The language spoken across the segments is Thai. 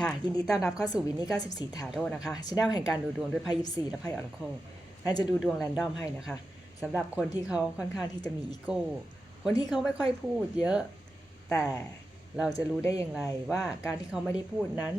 ค่ะ ยินดีต้อนรับเข้าสู่วินนี่94ทาโร่นะคะช anel แห่งการดูดวงด้วยไพ่ยิปซีและไพ่ออร์โคแพนจะดูดวงแรนดอมให้นะคะสำหรับคนที่เขาค่อนข้างที่จะมีอีโก้ คนที่เขาไม่ค่อยพูดเยอะ แต่เราจะรู้ได้อย่างไรว่าการที่เขาไม่ได้พูดนั้น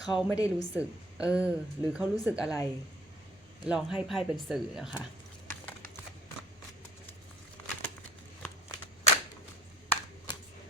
เขาไม่ได้รู้สึก เออ หรือเขารู้สึกอะไร ลองให้ไพ่เป็นสื่อนะคะ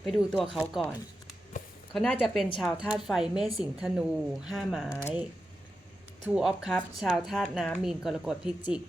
ไปดูตัวเขาก่อน เขาน่าจะเป็นชาวธาตุไฟเมษสิงธนูห้าไม้ Two of Cups ชาวธาตุน้ำมีนกรกฎพิจิก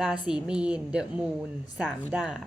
ราศีมีนเดอะมูนสามดาบ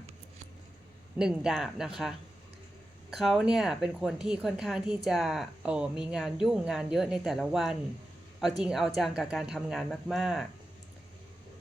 หนึ่งดาบนะคะเขาเนี่ยเป็นคนที่ค่อนข้างที่จะโอ้มีงานยุ่งงานเยอะในแต่ละวัน เอาจริงเอาจังกับการทำงานมาก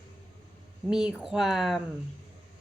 ๆ มีความ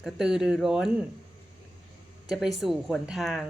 กระตือรือร้น จะไปสู่หนทาง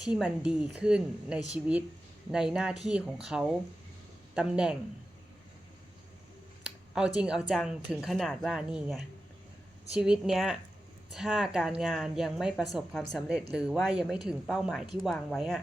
ที่มันดีขึ้นในชีวิตในหน้าที่ของเขาตำแหน่ง เอาจริงเอาจังถึงขนาดว่านี่ไงชีวิตเนี้ยถ้าการงานยังไม่ประสบความสำเร็จหรือว่ายังไม่ถึงเป้าหมายที่วางไว้อะ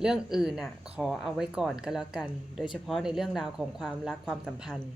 เรื่องอื่นอะขอเอาไว้ก่อนก็แล้วกัน โดยเฉพาะในเรื่องราวของความรักความสัมพันธ์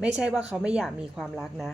ไม่ใช่ว่าเขาไม่อยากมีความรักนะ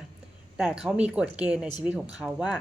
แต่เขามีกฎเกณฑ์ในชีวิตของเขาว่า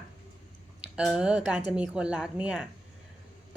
เออ การจะมีคนรักเนี่ย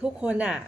ทุกคนอะ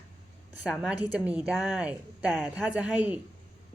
สามารถที่จะมีได้ แต่ถ้าจะให้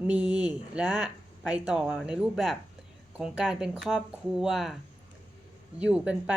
มีและไปต่อในรูปแบบของการเป็นครอบครัว อยู่กันไป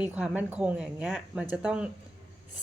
มีความมั่นคงอย่างเงี้ย มันจะต้อง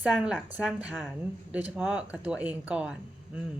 สร้างหลักสร้างฐานโดยเฉพาะกับตัวเองก่อน อืม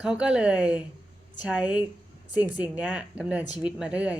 เขาก็เลยใช้สิ่งสิ่งเนี้ยดำเนินชีวิตมาเรื่อย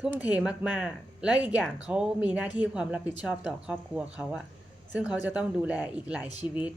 ทุ่มเทมากๆ แล้วอีกอย่างเขามีหน้าที่ความรับผิดชอบต่อครอบครัวเขาอะซึ่งเขาจะต้องดูแลอีกหลายชีวิต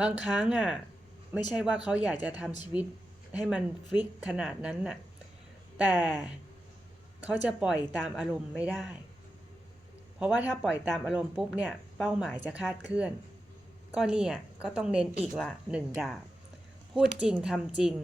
บางครั้งอะไม่ใช่ว่าเขาอยากจะทำชีวิตให้มันฟิกขนาดนั้นน่ะ แต่เขาจะปล่อยตามอารมณ์ไม่ได้ เพราะว่าถ้าปล่อยตามอารมณ์ปุ๊บเนี่ย เป้าหมายจะคาดเคลื่อน ก็เนี่ยก็ต้องเน้นอีกว่าหนึ่งดาบ พูดจริงทำจริง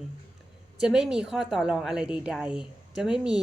จะไม่มีข้อต่อรองอะไรใด ๆ จะไม่มี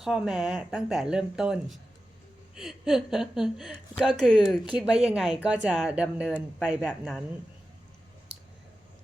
ข้อแม้ตั้งแต่เริ่มต้น ก็คือคิดไว้ยังไงก็จะดำเนินไปแบบนั้น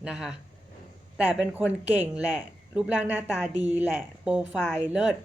นะคะ แต่เป็นคนเก่งแหละ รูปร่างหน้าตาดีแหละ โปรไฟล์เลิศ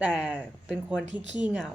แต่เป็นคนที่ขี้เหงา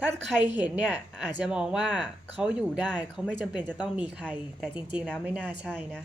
ถ้าใครเห็นเนี่ยอาจจะมองว่าเขาอยู่ได้เขาไม่จำเป็นจะต้องมีใคร แต่จริง ๆ แล้วไม่น่าใช่นะ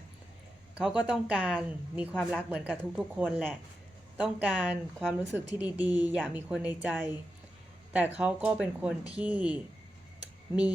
เขาก็ต้องการมีความรักเหมือนกับทุกๆ คนแหละ ต้องการความรู้สึกที่ดีๆ อยากมีคนในใจ แต่เขาก็เป็นคนที่มี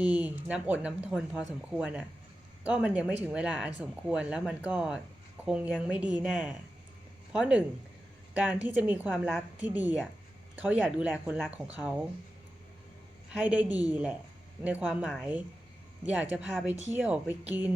น้ำอดน้ำทนพอสมควรอะ่ะ ก็มันยังไม่ถึงเวลาอันสมควรแล้วมันก็คงยังไม่ดีแน่ เพราะหนึ่งการที่จะมีความรักที่ดีอะเขาอยากดูแลคนรักของเขา ให้ได้ดีแหละ ในความหมาย อยากจะพาไปเที่ยวไปกิน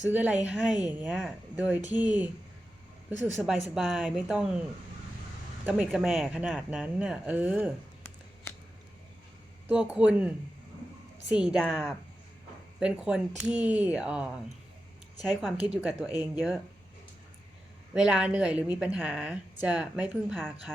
ซื้ออะไรให้อย่างเงี้ย โดยที่ รู้สึกสบายๆ ไม่ต้องกระเม็ดกระแม่ขนาดนั้นน่ะเออ ตัวคุณสี่ดาบ เป็นคนที่ใช้ความคิดอยู่กับตัวเองเยอะ เวลาเหนื่อยหรือมีปัญหาจะไม่พึ่งพาใคร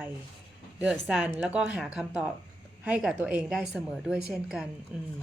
เดือดซันแล้วก็หาคำตอบให้กับตัวเองได้เสมอด้วยเช่นกันอืม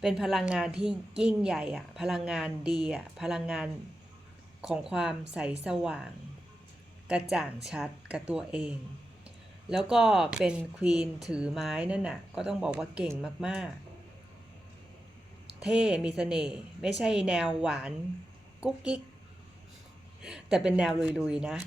เป็นพลังงานที่ยิ่งใหญ่อะพลังงานดีอะพลังงานของความใสสว่าง กระจ่างชัดกับตัวเอง แล้วก็เป็นควีนถือไม้นั่นน่ะ ก็ต้องบอกว่าเก่งมากๆ เท่มีเสน่ห์ไม่ใช่แนวหวานกุ๊กกิ๊ก แต่เป็นแนวลุยๆนะ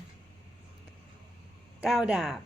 ก้าวดาบ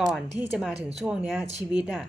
ก่อนที่จะมาถึงช่วงนี้ชีวิตอะ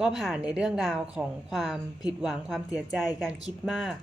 ก็ผ่านในเรื่องราวของความผิดหวังความเสียใจการคิดมาก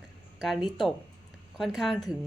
การวิตกค่อนข้างถึง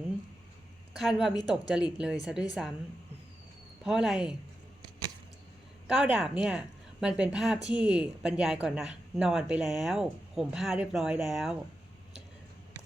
ขั้นว่าวิตกจริตเลยซะด้วยซ้ำเพราะอะไรก้าวดาบเนี่ยมันเป็นภาพที่บรรยายก่อนนะ นอนไปแล้วห่มผ้าเรียบร้อยแล้ว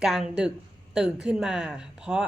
กลางดึกตื่นขึ้นมา เพราะ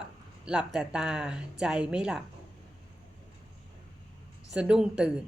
หลับแต่ตาใจไม่หลับ สะดุ้งตื่น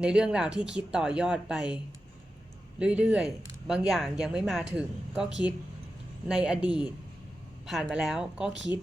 ในเรื่องราวที่คิดต่อยอดไป เรื่อยๆ บางอย่างยังไม่มาถึงก็คิดในอดีต ผ่านมาแล้วก็คิด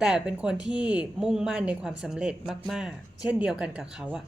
แต่เป็นคนที่มุ่งมั่นในความสำเร็จมาก ๆ เช่นเดียวกันกับเขาอะ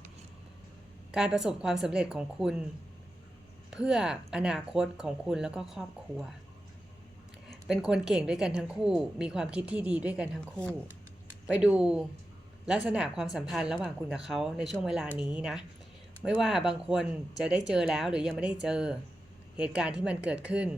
การประสบความสำเร็จของคุณ เพื่ออนาคตของคุณแล้วก็ครอบครัว เป็นคนเก่งด้วยกันทั้งคู่ มีความคิดที่ดีด้วยกันทั้งคู่ ไปดูลักษณะความสัมพันธ์ระหว่างคุณกับเขาในช่วงเวลานี้นะ ไม่ว่าบางคนจะได้เจอแล้วหรือยังไม่ได้เจอ เหตุการณ์ที่มันเกิดขึ้น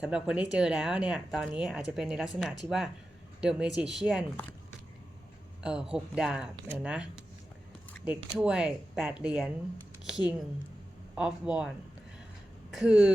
สำหรับคนที่เจอแล้วเนี่ย ตอนนี้อาจจะเป็นในลักษณะที่ว่า The Magician เอ่อหกดาบเออนะ เด็กถ้วย 8 เหรียญ King of Wands คือ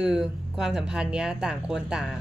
ความสัมพันธ์เนี้ยต่างคนต่าง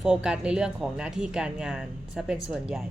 โฟกัสในเรื่องของหน้าที่การงานซะเป็นส่วนใหญ่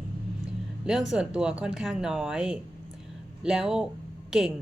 เรื่องส่วนตัวค่อนข้างน้อย แล้วเก่ง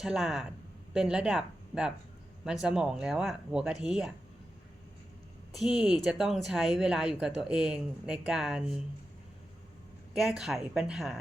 ฉลาดเป็นระดับแบบมันสมองแล้วอะหัวกะทิอะ ที่จะต้องใช้เวลาอยู่กับตัวเองในการแก้ไขปัญหา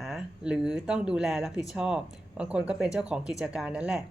หรือต้องดูแลรับผิดชอบ บางคนก็เป็นเจ้าของกิจการนั่นแหละ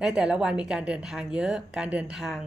ในแต่ละวันมีการเดินทางเยอะ การเดินทาง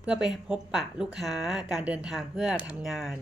เพื่อไปพบปะลูกค้า การเดินทางเพื่อทำงาน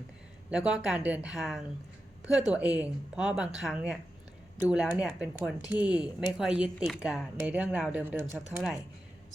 แล้วก็การเดินทางเพื่อตัวเอง เพราะบางครั้งเนี่ยดูแล้วเนี่ยเป็นคนที่ไม่ค่อยยึดติดกับในเรื่องราวเดิมๆสักเท่าไหร่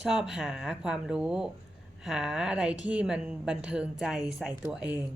ชอบหาความรู้ หาอะไรที่มันบันเทิงใจใส่ตัวเอง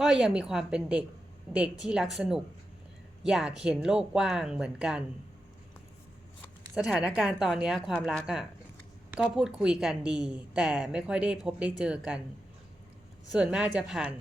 ก็ยังมีความเป็นเด็กเด็กที่รักสนุก อยากเห็นโลกกว้างเหมือนกัน สถานการณ์ตอนนี้ความรักอะ่ะก็พูดคุยกันดี แต่ไม่ค่อยได้พบได้เจอกัน ส่วนมากจะผ่าน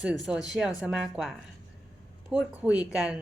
สื่อโซเชียลซะมากกว่า พูดคุยกัน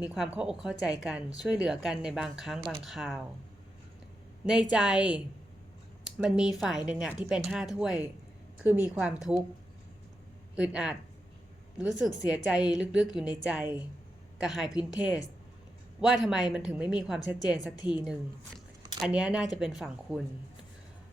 มีความเข้าอกเข้าใจกัน ช่วยเหลือกันในบางครั้งบางคราว ในใจ มันมีฝ่ายหนึ่งอะที่เป็นห้าถ้วย คือมีความทุกข์อึดอัด รู้สึกเสียใจลึกๆอยู่ในใจกับไฮพินเทส ว่าทำไมมันถึงไม่มีความชัดเจนสักทีหนึ่ง อันนี้น่าจะเป็นฝั่งคุณ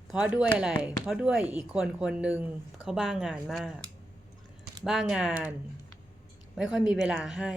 เพราะด้วยอะไร เพราะด้วยอีกคนคนหนึ่งเขาบ้างงานมาก บ้างงาน ไม่ค่อยมีเวลาให้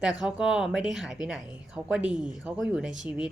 แต่เขาก็ไม่ได้หายไปไหน เขาก็ดี เขาก็อยู่ในชีวิต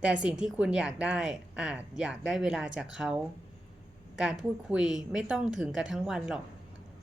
แต่สิ่งที่คุณอยากได้อาจอยากได้เวลาจากเขา การพูดคุยไม่ต้องถึงกันทั้งวันหรอก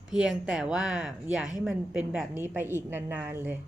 เพียงแต่ว่าอย่าให้มันเป็นแบบนี้ไปอีกนานๆเลย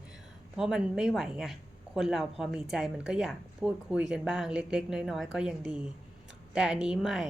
เพราะมันไม่ไหวไง คนเราพอมีใจมันก็อยากพูดคุยกันบ้างเล็ก ๆ น้อย ๆ ก็ยังดี แต่อันนี้ไม่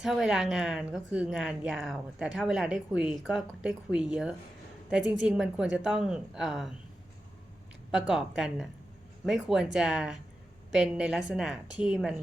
ถ้าเวลางานก็คืองานยาว แต่ถ้าเวลาได้คุยก็ได้คุยเยอะ แต่จริง ๆ มันควรจะต้องอประกอบกันนะไม่ควรจะ เป็นในลักษณะที่มัน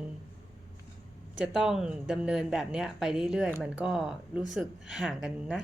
จะต้องดำเนินแบบเนี้ยไปเรื่อยๆ มันก็รู้สึกห่างกันนะ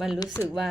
มันรู้สึกว่า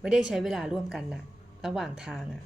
ไม่ได้ใช้เวลาร่วมกันนะระหว่างทางอะ่ะ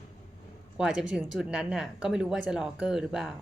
กว่าจะไปถึงจุดนั้นน่ะ ก็ไม่รู้ว่าจะรอเกอร์หรือเปล่า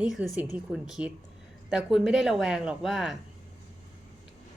นี่คือสิ่งที่คุณคิด แต่คุณไม่ได้ระแวงหรอกว่า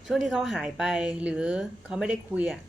ช่วงที่เขาหายไปหรือเขาไม่ได้คุยอะ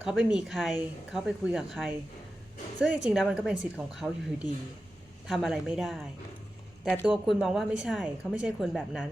เขาไปมีใคร เขาไปคุยกับใคร ซึ่งจริงๆแล้วมันก็เป็นสิทธิ์ของเขาอยู่ดี ทำอะไรไม่ได้ แต่ตัวคุณมองว่าไม่ใช่ เขาไม่ใช่คนแบบนั้น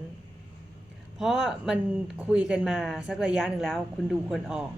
เพราะมันคุยกันมาสักระยะหนึ่งแล้ว คุณดูคนออก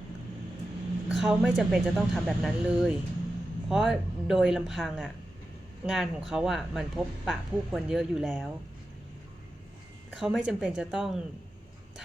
เขาไม่จำเป็นจะต้องทำแบบนั้นเลย เพราะโดยลำพังอะ่ะงานของเขาอะ่ะมันพบปะผู้คนเยอะอยู่แล้ว เขาไม่จำเป็นจะต้อง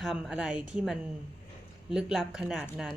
ทำอะไรที่มันลึกลับขนาดนั้น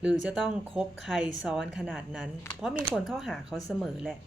หรือจะต้องคบใครซ้อนขนาดนั้น เพราะมีคนเข้าหาเขาเสมอแหละ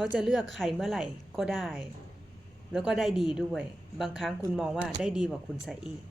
เขาจะเลือกใครเมื่อไหร่ก็ได้ แล้วก็ได้ดีด้วย บางครั้งคุณมองว่าได้ดีกว่าคุณซะอีก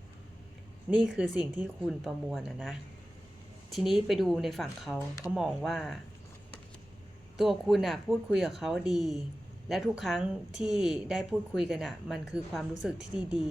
นี่คือสิ่งที่คุณประมวลนะนะ ทีนี้ไปดูในฝั่งเขาเขามองว่า ตัวคุณอะพูดคุยกับเขาดี และทุกครั้งที่ได้พูดคุยกันอะมันคือความรู้สึกที่ดี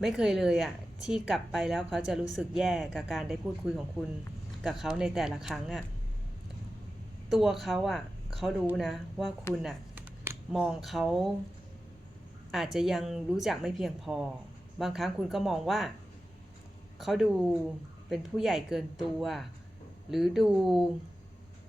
ไม่เคยเลยอะที่กลับไปแล้วเขาจะรู้สึกแย่กับการได้พูดคุยของคุณกับเขาในแต่ละครั้งอะตัวเขาอะ เขารู้นะว่าคุณอะมองเขาอาจจะยังรู้จักไม่เพียงพอ บางครั้งคุณก็มองว่า เขาดูเป็นผู้ใหญ่เกินตัว หรือดู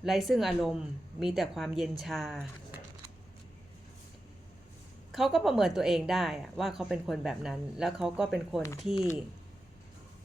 ไร้ซึ่งอารมณ์มีแต่ความเย็นชา เขาก็ประเมินตัวเองได้อะว่าเขาเป็นคนแบบนั้น แล้วเขาก็เป็นคนที่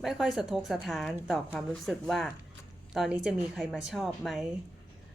ไม่ค่อยสะทกสะท้านต่อความรู้สึกว่า ตอนนี้จะมีใครมาชอบไหม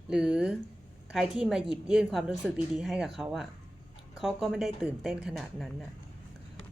หรือ ใครที่มาหยิบยื่นความรู้สึกดีๆ ให้กับเขาอะ่ะเขาก็ไม่ได้ตื่นเต้นขนาดนั้นน่ะ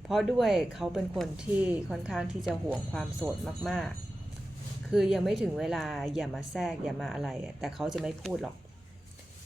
เพราะด้วยเขาเป็นคนที่ค่อนข้างที่จะห่วงความโสดมากๆ คือยังไม่ถึงเวลาอย่ามาแทรกอย่ามาอะไรอะแต่เขาจะไม่พูดหรอก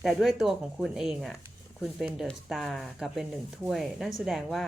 แต่ด้วยตัวของคุณเองอะ่ะ คุณเป็นเดอะสตาร์กับเป็นหนึ่งถ้วย นั่นแสดงว่า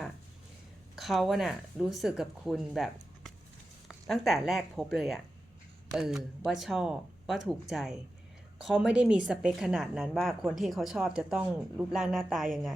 เขาอะน่ะรู้สึกกับคุณแบบ ตั้งแต่แรกพบเลยอะ เออ ว่าชอบ ว่าถูกใจ เขาไม่ได้มีสเปคขนาดนั้นว่าคนที่เขาชอบจะต้องรูปร่างหน้าตายังไง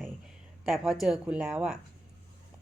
แต่พอเจอคุณแล้วอะ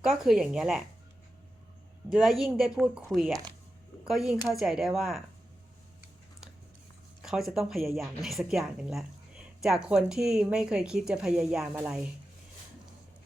ก็คืออย่างเงี้ยแหละ แล้วยิ่งได้พูดคุยอะก็ยิ่งเข้าใจได้ว่า เขาจะต้องพยายามอะไรสักอย่างหนึ่งละจากคนที่ไม่เคยคิดจะพยายามอะไร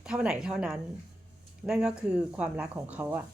เท่าไหนเท่านั้น นั่นก็คือความรักของเขาอะ่ะ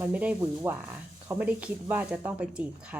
มันไม่ได้หวือหวา เขาไม่ได้คิดว่าจะต้องไปจีบใคร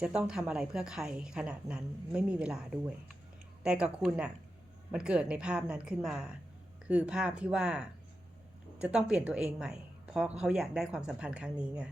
จะต้องทำอะไรเพื่อใครขนาดนั้นไม่มีเวลาด้วย แต่กับคุณอะมันเกิดในภาพนั้นขึ้นมา คือภาพที่ว่าจะต้องเปลี่ยนตัวเองใหม่ เพราะเขาอยากได้ความสัมพันธ์ครั้งนี้ไง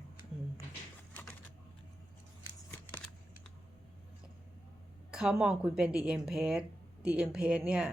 เขามองคุณเป็น DM page DM page เนี่ย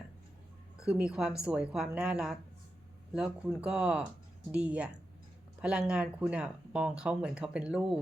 คือมีความสวยความน่ารัก แล้วคุณก็ดีอะพลังงานคุณอะมองเขาเหมือนเขาเป็นลูก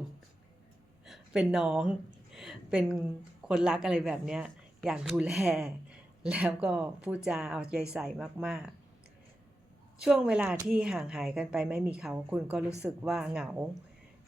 เป็นน้อง เป็นคนรักอะไรแบบเนี้ยอยากดูแล แล้วก็พูดจาเอาใจใส่มากๆ ช่วงเวลาที่ห่างหายกันไปไม่มีเขาคุณก็รู้สึกว่าเหงา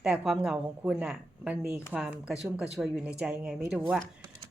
แต่ความเหงาของคุณอะมันมีความกระชุ่มกระชวยอยู่ในใจยังไงไม่รู้อะ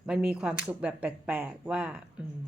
มันมีความสุขแบบแปลกๆว่าอืม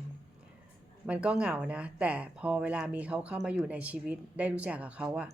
มันก็เหงานะ แต่พอเวลามีเขาเข้ามาอยู่ในชีวิตได้รู้จักกับเขาอะ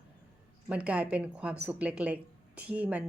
มันกลายเป็นความสุขเล็กๆ ที่มัน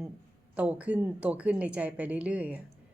โตขึ้นโตขึ้นในใจไปเรื่อย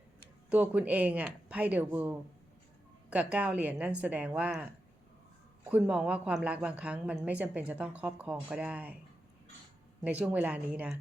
ๆ ตัวคุณเองอะไพ่เดอะเวิลด์กับเก้าเหรียญนั่นแสดงว่า คุณมองว่าความรักบางครั้ง มันไม่จำเป็นจะต้องครอบครองก็ได้ ในช่วงเวลานี้นะ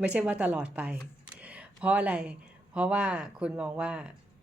ไม่ใช่ว่าตลอดไป เพราะอะไร เพราะว่าคุณมองว่า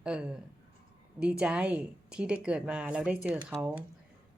เออ ดีใจที่ได้เกิดมาแล้วได้เจอเขา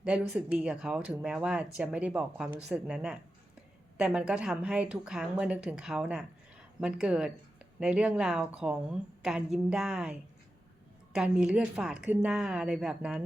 ได้รู้สึกดีกับเขา ถึงแม้ว่าจะไม่ได้บอกความรู้สึกนั้นน่ะ แต่มันก็ทำให้ทุกครั้งเมื่อนึกถึงเขาน่ะ มันเกิดในเรื่องราวของการยิ้มได้ การมีเลือดฝาดขึ้นหน้าอะไรแบบนั้น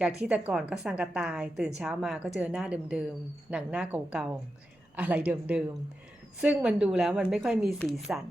จากที่แต่ก่อนก็สังกะตาย ตื่นเช้ามาก็เจอหน้าเดิมๆ หนังหน้าเก่าๆ อะไรเดิมๆ ซึ่งมันดูแล้วมันไม่ค่อยมีสีสัน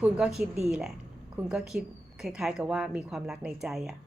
คุณก็คิดดีแหละ คุณก็คิดคล้ายๆ กับว่ามีความรักในใจอะ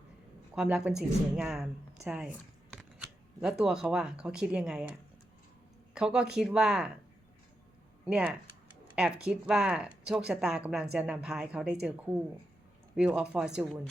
ความรักเป็นสิ่งสวยงาม ใช่ แล้วตัวเขาอะเขาคิดยังไงอะ เขาก็คิดว่า เนี่ยแอบคิดว่าโชคชะตากำลังจะนำพาให้เขาได้เจอคู่ Wheel of Fortune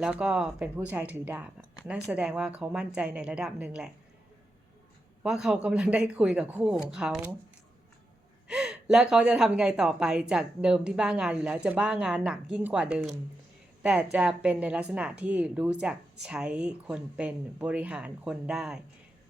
แล้วก็เป็นผู้ชายถือดาบ นั่นแสดงว่าเขามั่นใจในระดับหนึ่งแหละ ว่าเขากำลังได้คุยกับคู่ของเขา แล้วเขาจะทำไงต่อไปจากเดิมที่บ้างานอยู่แล้ว จะบ้างานหนักยิ่งกว่าเดิม แต่จะเป็นในลักษณะที่รู้จักใช้คนเป็นบริหารคนได้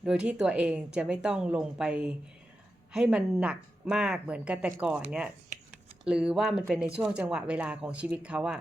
โดยที่ตัวเองจะไม่ต้องลงไปให้มันหนักมากเหมือนกับแต่ก่อนเนี่ยหรือว่ามันเป็นในช่วงจังหวะเวลาของชีวิตเขาอะ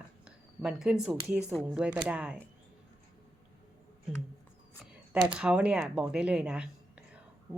มันขึ้นสู่ที่สูงด้วยก็ได้ แต่เขาเนี่ยบอกได้เลยนะ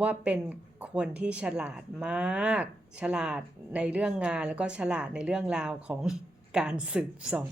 ว่าเป็นคนที่ฉลาดมาก ฉลาดในเรื่องงานแล้วก็ฉลาดในเรื่องราวของการสืบส่อง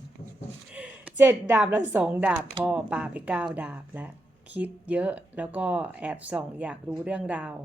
เจ็ดดาบแล้วสองดาบพ่อปาไปเก้าดาบแล้ว คิดเยอะแล้วก็แอบส่องอยากรู้เรื่องราว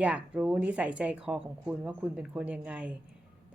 อยากรู้นิสัยใจคอของคุณว่าคุณเป็นคนยังไง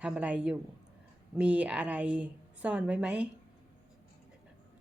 ทำอะไรอยู่ มีอะไรซ่อนไว้ไหม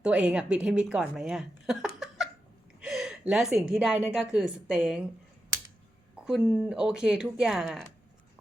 ตัวเองอะปิดให้มิดก่อนไหมอะและสิ่งที่ได้นั่นก็คือสเต็งคุณโอเคทุกอย่างอะ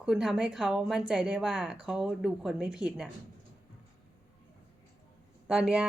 คุณทำให้เขามั่นใจได้ว่าเขาดูคนไม่ผิดน่ะ ตอนเนี้ย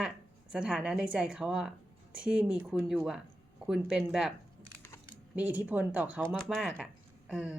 สถานะในใจเขาอะที่มีคุณอยู่อะ คุณเป็นแบบมีอิทธิพลต่อเขามาก ๆอะเออ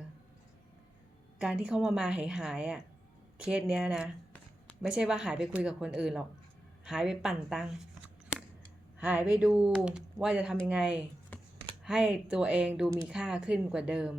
การที่เขามามาหายหายๆอะเคสเนี้ยนะ ไม่ใช่ว่าหายไปคุยกับคนอื่นหรอก หายไปปั่นตัง หายไปดูว่าจะทำยังไง ให้ตัวเองดูมีค่าขึ้นกว่าเดิม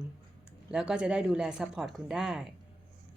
แล้วก็จะได้ดูแลซัพพอร์ตคุณได้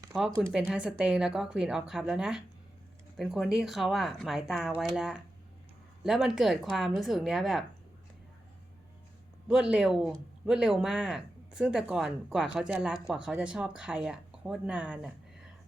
เพราะคุณเป็นทั้งสเตงแล้วก็ Queen of Cup แล้วนะ เป็นคนที่เขาอะหมายตาไว้แล้ว แล้วมันเกิดความรู้สึกเนี้ยแบบ รวดเร็วรวดเร็วมาก ซึ่งแต่ก่อนกว่าเขาจะรักกว่าเขาจะชอบใครอะโคตรนานอะ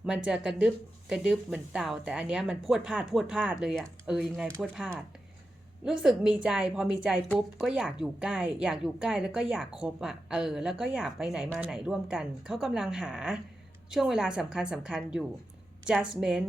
มันจะกระดึบกระดึบเหมือนเต่า แต่อันเนี้ยมันพวดพลาดพวดพลาดเลยอะเออยังไงพวดพลาด รู้สึกมีใจพอมีใจปุ๊บก็อยากอยู่ใกล้ อยากอยู่ใกล้แล้วก็อยากคบอะเออแล้วก็อยากไปไหนมาไหนร่วมกัน เขากำลังหาช่วงเวลาสำคัญสำคัญอยู่ judgment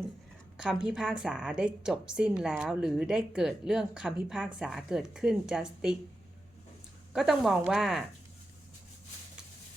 คำพิพากษาได้จบสิ้นแล้ว หรือได้เกิดเรื่องคำพิพากษาเกิดขึ้น justice ก็ต้องมองว่า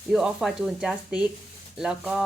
Wheel of Fortune Justice แล้วก็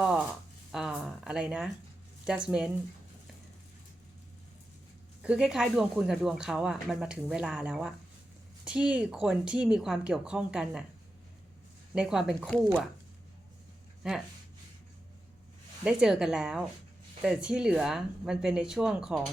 อ่าอะไรนะ Judgment คือคล้ายๆ ดวงคุณกับดวงเขาอะ่ะมันมาถึงเวลาแล้วอะที่คนที่มีความเกี่ยวข้องกันน่ะในความเป็นคู่อะนะได้เจอกันแล้ว แต่ที่เหลือมันเป็นในช่วงของ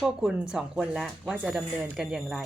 พวกคุณสองคนละว่าจะดำเนินกันอย่างไร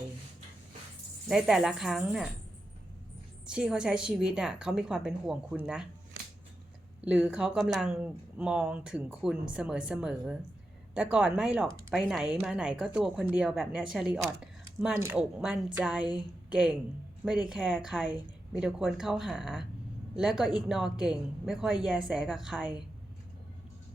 ในแต่ละครั้งน่ะที่เขาใช้ชีวิตน่ะเขามีความเป็นห่วงคุณนะ หรือเขากำลังมองถึงคุณเสมอๆแต่ก่อนไม่หรอกไปไหนมาไหนก็ตัวคนเดียวแบบเนี้ยชาลีออตมั่นอกมั่นใจเก่ง ไม่ได้แคร์ใคร มีแต่คนเข้าหา แล้วก็อีกนอเก่ง ไม่ค่อยแยแสกับใคร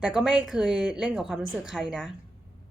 แต่ก็ไม่เคยเล่นกับความรู้สึกใครนะ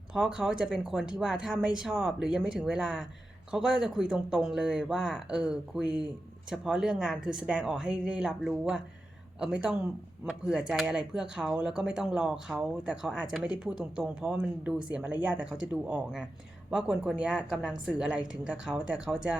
เพราะเขาจะเป็นคนที่ว่าถ้าไม่ชอบหรือยังไม่ถึงเวลา เขาก็จะคุยตรงๆเลยว่า เออ คุยเฉพาะเรื่องงานคือแสดงออกให้ได้รับรู้ว่า เออไม่ต้องมาเผื่อใจอะไรเพื่อเขาแล้วก็ไม่ต้องรอเขา แต่เขาอาจจะไม่ได้พูดตรงๆ เพราะว่ามันดูเสียมารยาทแต่เขาจะดูออกไงว่าคนคนนี้กำลังสื่ออะไรถึงกับเขา แต่เขาจะ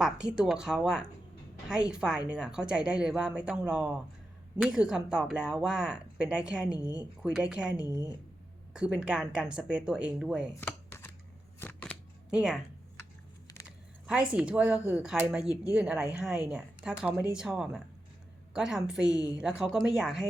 ปรับที่ตัวเขาอะให้อีกฝ่ายหนึ่งอะเข้าใจได้เลยว่าไม่ต้องรอ นี่คือคำตอบแล้วว่าเป็นได้แค่นี้ คุยได้แค่นี้ คือเป็นการกันสเปซตัวเองด้วย นี่ไง ไพ่สี่ถ้วยก็คือใครมาหยิบยื่นอะไรให้เนี่ย ถ้าเขาไม่ได้ชอบอะ ก็ทำฟรี แล้วเขาก็ไม่อยากให้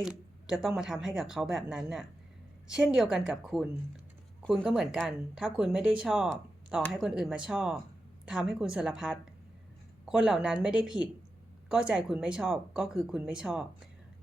จะต้องมาทำให้กับเขาแบบนั้นน่ะ เช่นเดียวกันกับคุณ คุณก็เหมือนกัน ถ้าคุณไม่ได้ชอบ ต่อให้คนอื่นมาชอบทำให้คุณสารพัด คนเหล่านั้นไม่ได้ผิด ก็ใจคุณไม่ชอบ ก็คือคุณไม่ชอบ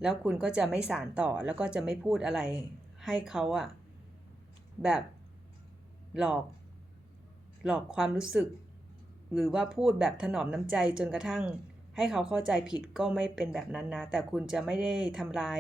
แล้วคุณก็จะไม่สารต่อ แล้วก็จะไม่พูดอะไร ให้เขาอะแบบหลอก หลอกความรู้สึก หรือว่าพูดแบบถนอมน้ำใจจนกระทั่ง ให้เขาเข้าใจผิดก็ไม่เป็นแบบนั้นนะ แต่คุณจะไม่ได้ทำลาย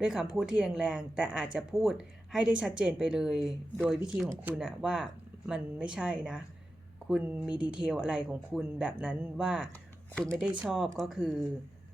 ด้วยคำพูดที่แรงๆ แต่อาจจะพูดให้ได้ชัดเจนไปเลย โดยวิธีของคุณอะว่ามันไม่ใช่นะ คุณมีดีเทลอะไรของคุณแบบนั้นว่าคุณไม่ได้ชอบก็คือ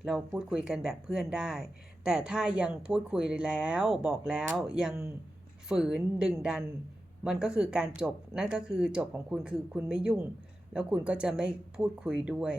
เราพูดคุยกันแบบเพื่อนได้ แต่ถ้ายังพูดคุยแล้วบอกแล้วยังฝืนดึงดัน มันก็คือการจบนั่นก็คือจบของคุณคือคุณไม่ยุ่ง แล้วคุณก็จะไม่พูดคุยด้วย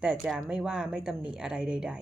แต่จะไม่ว่าไม่ตำหนิอะไรใด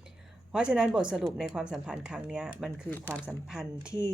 ๆ เพราะฉะนั้นบทสรุปในความสัมพันธ์ครั้งนี้มันคือความสัมพันธ์ที่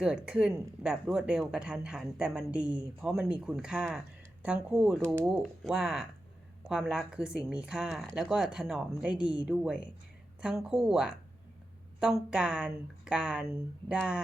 เกิดขึ้นแบบรวดเร็วกระทันหันแต่มันดี เพราะมันมีคุณค่า ทั้งคู่รู้ว่าความรักคือสิ่งมีค่า แล้วก็ถนอมได้ดีด้วย ทั้งคู่อะต้องการการได้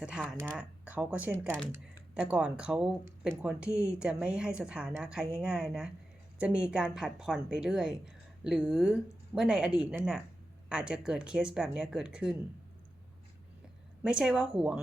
สถานะเขาก็เช่นกัน แต่ก่อนเขาเป็นคนที่จะไม่ให้สถานะใครง่าย ๆนะ จะมีการผัดผ่อนไปเรื่อย หรือเมื่อในอดีตนั่นน่ะอาจจะเกิดเคสแบบนี้เกิดขึ้น ไม่ใช่ว่าหวง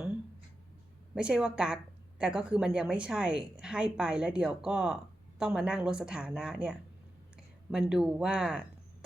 ไม่ใช่ว่ากัก แต่ก็คือมันยังไม่ใช่ให้ไปแล้วเดี๋ยวก็ต้องมานั่งลดสถานะเนี่ยมันดูว่า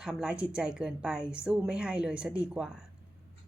ทำร้ายจิตใจเกินไป สู้ไม่ให้เลยซะดีกว่า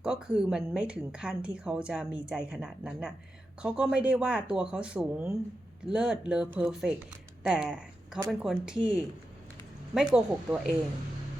ก็คือมันไม่ถึงขั้นที่เขาจะมีใจขนาดนั้นน่ะ เขาก็ไม่ได้ว่าตัวเขาสูงเลิศเลอเพอร์เฟกแต่เขาเป็นคนที่ไม่โกหกตัวเอง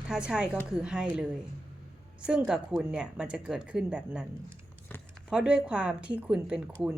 ถ้าใช่ก็คือให้เลย ซึ่งกับคุณเนี่ยมันจะเกิดขึ้นแบบนั้น เพราะด้วยความที่คุณเป็นคุณ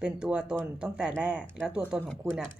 เป็นตัวตนตั้งแต่แรก แล้วตัวตนของคุณอะ่ะ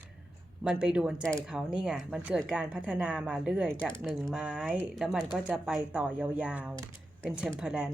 มันไปโดนใจเขานี่ไง มันเกิดการพัฒนามาเรื่อยจากหนึ่งไม้ แล้วมันก็จะไปต่อยาวๆ เป็นเทมเพลน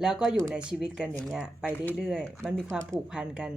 แล้วก็อยู่ในชีวิตกันอย่างเงี้ยไปเรื่อยๆ มันมีความผูกพันกัน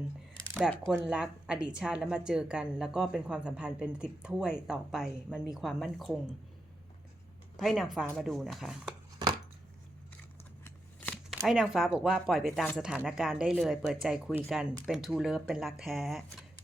แบบคนรักอดีตชาติแล้วมาเจอกัน แล้วก็เป็นความสัมพันธ์เป็นสิบถ้วยต่อไป มันมีความมั่นคงไพ่นางฟ้ามาดูนะคะไพ่นางฟ้าบอกว่าปล่อยไปตามสถานการณ์ได้เลย เปิดใจคุยกันเป็นทูเลิฟเป็นรักแท้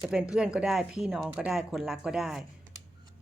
จะเป็นเพื่อนก็ได้พี่น้องก็ได้คนรักก็ได้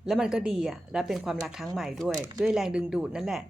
แล้วมันก็ดีอะแล้วเป็นความรักครั้งใหม่ด้วย ด้วยแรงดึงดูดนั่นแหละ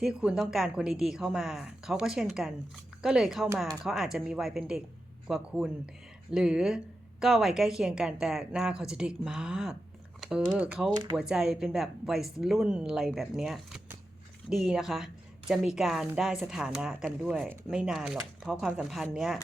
ที่คุณต้องการคนดีๆเข้ามา เขาก็เช่นกัน ก็เลยเข้ามาเขาอาจจะมีวัยเป็นเด็กกว่าคุณ หรือก็วัยใกล้เคียงกันแต่หน้าเขาจะเด็กมาก เออเขาหัวใจเป็นแบบวัยรุ่นอะไรแบบเนี้ยดีนะคะ จะมีการได้สถานะกันด้วย ไม่นานหรอก เพราะความสัมพันธ์เนี้ย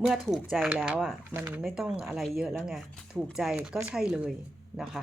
เมื่อถูกใจแล้วอะมันไม่ต้องอะไรเยอะแล้วไงถูกใจก็ใช่เลยนะคะ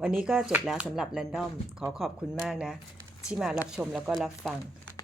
วันนี้ก็จบแล้วสำหรับ Random ขอขอบคุณมากนะ ที่มารับชมแล้วก็รับฟัง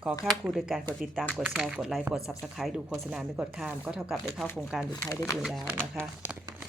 ขอค่าครูโดยการกดติดตามกดแชร์กดไลค์กด Subscribe ดูโฆษณาไม่กดข้าม ก็เท่ากับได้เข้าโครงการดูไพ่ได้บุญแล้วนะคะ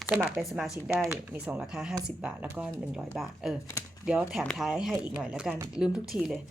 สมัครเป็นสมาชิกได้มีส่งราคา 50 บาท แล้วก็ 100 บาท เออ เดี๋ยวแถมท้ายให้อีกหน่อยแล้วกันลืมทุกทีเลย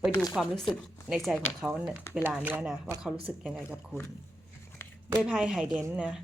ไปดูความรู้สึกในใจของเขาเนี่ยเวลาเนี้ยนะ ว่าเขารู้สึกยังไงกับคุณ ด้วยไพ่ไฮเดนนะ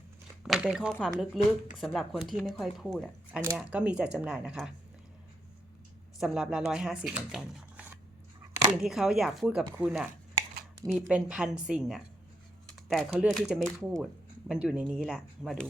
มันเป็นข้อความลึกๆสำหรับคนที่ไม่ค่อยพูดอะอันเนี้ยก็มีจัดจำหน่ายนะคะสำหรับละร้อยห้าสิบเหมือนกัน สิ่งที่เขาอยากพูดกับคุณอะมีเป็นพันสิ่งอะแต่เขาเลือกที่จะไม่พูด มันอยู่ในนี้แหละ มาดู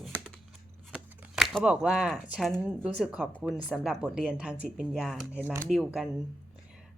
เขาบอกว่าฉันรู้สึกขอบคุณสำหรับบทเรียนทางจิตวิญญาณ เห็นไหมดิวกัน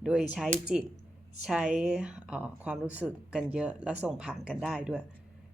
โดยใช้จิตใช้ความรู้สึกกันเยอะ แล้วส่งผ่านกันได้ด้วย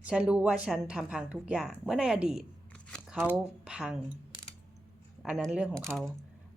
ฉันรู้ว่าฉันทำพังทุกอย่าง เมื่อในอดีตเขาพัง อันนั้นเรื่องของเขา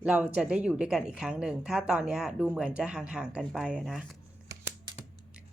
เราจะได้อยู่ด้วยกันอีกครั้งหนึ่ง ถ้าตอนนี้ดูเหมือนจะห่างๆกันไปนะ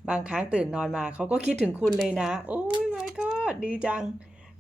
บางครั้งตื่นนอนมาเขาก็คิดถึงคุณเลยนะ โอ้ย my god ดีจัง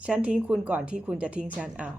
ฉันทิ้งคุณก่อนที่คุณจะทิ้งฉันอ้าว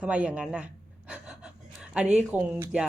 ทำไมอย่างนั้นน่ะ อันนี้คงจะ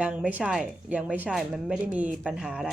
ยังไม่ใช่ ยังไม่ใช่ มันไม่ได้มีปัญหาอะไร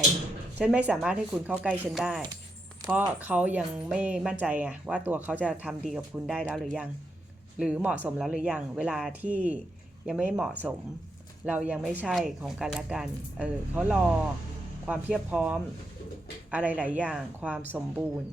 ฉันไม่สามารถให้คุณเข้าใกล้ฉันได้ เพราะเขายังไม่มั่นใจอะว่าตัวเขาจะทำดีกับคุณได้แล้วหรือยัง หรือเหมาะสมแล้วหรือยัง เวลาที่ ยังไม่เหมาะสม เรายังไม่ใช่ของกันและกัน เออเขารอความเพียบพร้อมอะไรหลายอย่างความสมบูรณ์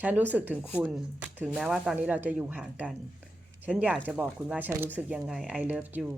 ฉันรู้สึกถึงคุณ ถึงแม้ว่าตอนนี้เราจะอยู่ห่างกัน ฉันอยากจะบอกคุณว่าฉันรู้สึกยังไง I love you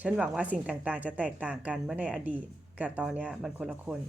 ฉันหวังว่าสิ่งต่างๆ จะแตกต่างกันเมื่อในอดีตกับตอนนี้มันคนละคน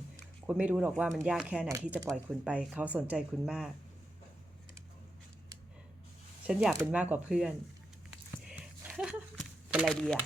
คุณไม่รู้หรอกว่ามันยากแค่ไหนที่จะปล่อยคุณไป เขาสนใจคุณมาก ฉันอยากเป็นมากกว่าเพื่อน เป็นอะไรดีอะ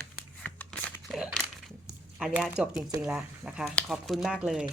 อันนี้จบจริงๆแล้วนะคะ ขอบคุณมากเลย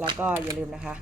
แล้วก็อย่าลืมนะคะ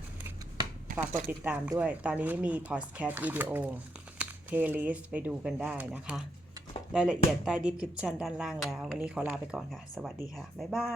ฝากกดติดตามด้วย ตอนนี้มีพอดแคสต์วิดีโอ เพลย์ลิสต์ไปดูกันได้นะคะ รายละเอียดใต้ดิสคริปชันด้านล่างแล้ว วันนี้ขอลาไปก่อนค่ะ สวัสดีค่ะ บ๊ายบา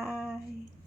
ย